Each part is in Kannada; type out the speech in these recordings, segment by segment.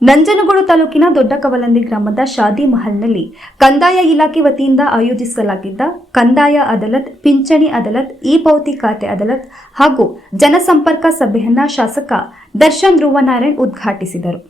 ನಂಜನಗೂಡು ತಾಲೂಕಿನ ದೊಡ್ಡ ಕವಲಂದಿ ಗ್ರಾಮದ ಶಾದಿ ಮಹಲ್ನಲ್ಲಿ ಕಂದಾಯ ಇಲಾಖೆ ವತಿಯಿಂದ ಆಯೋಜಿಸಲಾಗಿದ್ದ ಕಂದಾಯ ಅದಾಲತ್, ಪಿಂಚಣಿ ಅದಾಲತ್ ಇ ಪೌತಿ ಖಾತೆ ಅದಾಲತ್ ಹಾಗೂ ಜನಸಂಪರ್ಕ ಸಭೆಯನ್ನ ಶಾಸಕ ದರ್ಶನ್ ಧ್ರುವನಾರಾಯಣ್ ಉದ್ಘಾಟಿಸಿದರು.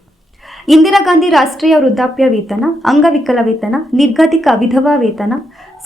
ಇಂದಿರಾ ಗಾಂಧಿ ರಾಷ್ಟ್ರೀಯ ವೃದ್ಧಾಪ್ಯ ವೇತನ, ಅಂಗವಿಕಲ ವೇತನ, ನಿರ್ಗತಿಕ ವಿಧವಾ ವೇತನ,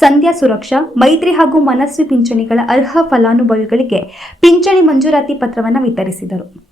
ಸಂಧ್ಯಾ ಸುರಕ್ಷಾ, ಮೈತ್ರಿ ಹಾಗೂ ಮನಸ್ವಿ ಪಿಂಚಣಿಗಳ ಅರ್ಹ ಫಲಾನುಭವಿಗಳಿಗೆ ಪಿಂಚಣಿ ಮಂಜೂರಾತಿ ಪತ್ರವನ್ನು ವಿತರಿಸಿದರು.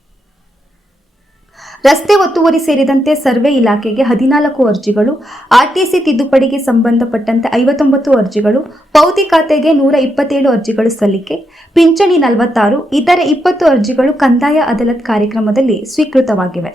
ರಸ್ತೆ ಒತ್ತುವರಿ ಸೇರಿದಂತೆ ಸರ್ವೆ ಇಲಾಖೆಗೆ ಹದಿನಾಲ್ಕು ಅರ್ಜಿಗಳು, ಆರ್ಟಿಸಿ ತಿದ್ದುಪಡಿಗೆ ಸಂಬಂಧಪಟ್ಟಂತೆ ಐವತ್ತೊಂಬತ್ತು ಅರ್ಜಿಗಳು, ಪೌತಿ ಖಾತೆಗೆ ನೂರ ಇಪ್ಪತ್ತೇಳು ಅರ್ಜಿಗಳು ಸಲ್ಲಿಕೆ, ಪಿಂಚಣಿ ನಲವತ್ತಾರು, ಇತರೆ ಇಪ್ಪತ್ತು ಅರ್ಜಿಗಳು ಕಂದಾಯ ಅದಾಲತ್ ಕಾರ್ಯಕ್ರಮದಲ್ಲಿ ಸ್ವೀಕೃತವಾಗಿವೆ.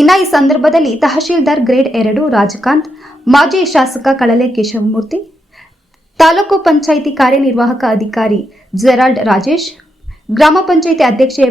ಇನ್ನು ಈ ಸಂದರ್ಭದಲ್ಲಿ ತಹಶೀಲ್ದಾರ್ ಗ್ರೇಡ್ ಎರಡು ರಾಜಕಾಂತ್, ಮಾಜಿ ಶಾಸಕ ಕಳಲೆ ಕೇಶವಮೂರ್ತಿ, ತಾಲೂಕು ಪಂಚಾಯಿತಿ ಕಾರ್ಯನಿರ್ವಾಹಕ ಅಧಿಕಾರಿ ಜೆರಾಲ್ಡ್ ರಾಜೇಶ್, ಗ್ರಾಮ ಪಂಚಾಯಿತಿ ಅಧ್ಯಕ್ಷೆ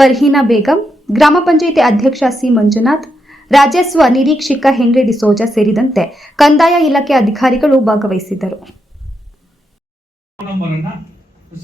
ಪರ್ಹೀನಾ ಬೇಗಂ, ಗ್ರಾಮ ಪಂಚಾಯಿತಿ ಅಧ್ಯಕ್ಷ ಸಿ ಮಂಜುನಾಥ್ ರಾಜಸ್ವ ನಿರೀಕ್ಷಕ ಹೆನ್ರಿ ಡಿಸೋಜಾ ಸೇರಿದಂತೆ ಕಂದಾಯ ಇಲಾಖೆ ಅಧಿಕಾರಿಗಳು ಭಾಗವಹಿಸಿದ್ದರು.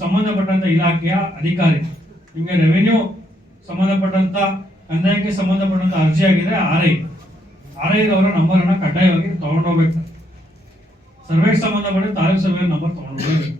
ಸಂಬಂಧಪಟ್ಟಂತ ಇಲಾಖೆಯ ಅಧಿಕಾರಿ, ನಿಮಗೆ ರೆವೆನ್ಯೂ ಸಂಬಂಧಪಟ್ಟಂತ, ಕಂದಾಯಕ್ಕೆ ಸಂಬಂಧಪಟ್ಟಂತ ಅರ್ಜಿ ಆಗಿದೆ ಆರ್ ಐ ಆರ್ ಐ ಅವರ ನಂಬರ್ ಅನ್ನ ಕಡ್ಡಾಯವಾಗಿ ತಗೊಂಡೋಗ್ಬೇಕು. ಸರ್ವೆಗೆ ಸಂಬಂಧಪಟ್ಟ ತಾಲೂಕು ಸರ್ವೆ ನಂಬರ್ ತಗೊಂಡೋಗ್ಬೇಕು.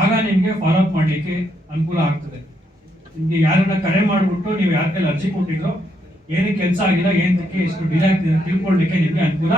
ಆಗ ನಿಮಗೆ ಫಾಲೋ ಮಾಡಲಿಕ್ಕೆ ಮಾಡ್ಲಿಕ್ಕೆ ಅನುಕೂಲ ಆಗ್ತದೆ. ನಿಮ್ಗೆ ಯಾರನ್ನ ಕರೆ ಮಾಡ್ಬಿಟ್ಟು ನೀವು ಯಾರ ಮೇಲೆ ಅರ್ಜಿ ಕೊಟ್ಟಿದ್ರು, ಏನಕ್ಕೆ ಕೆಲಸ ಆಗಿಲ್ಲ ಏನಕ್ಕೆ ಎಷ್ಟು ಡಿಲೇ ಆಗ್ತಿದೆ ತಿಳ್ಕೊಳ್ಳಿಕ್ಕೆ ನಿಮ್ಗೆ ಅನುಕೂಲ.